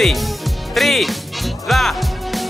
4, 3, 2,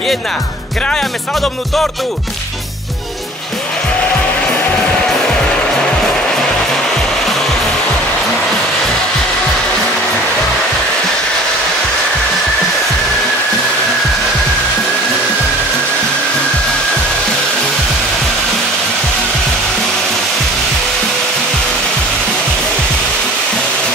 1. Krajame sadovnu tortu.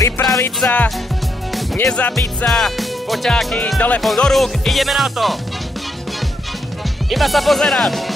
Pripraviť sa, nezabiť sa, poťáky, telefon do rúk, ideme na to. Iba sa pozerať.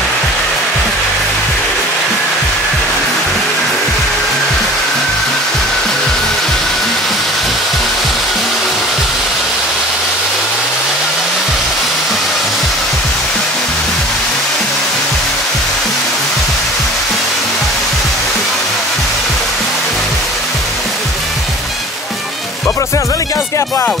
Poprosím vás velikánsky aplauz.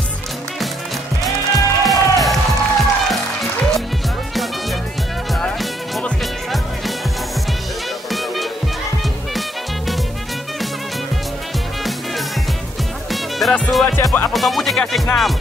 Teraz stúvate a potom utekáte k nám.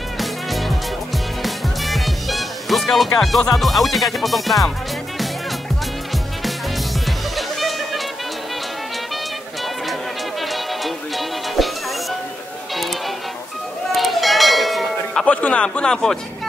Zuzka Lukáš dozadu a utekáte potom k nám. A poď ku nám, ku nám poď.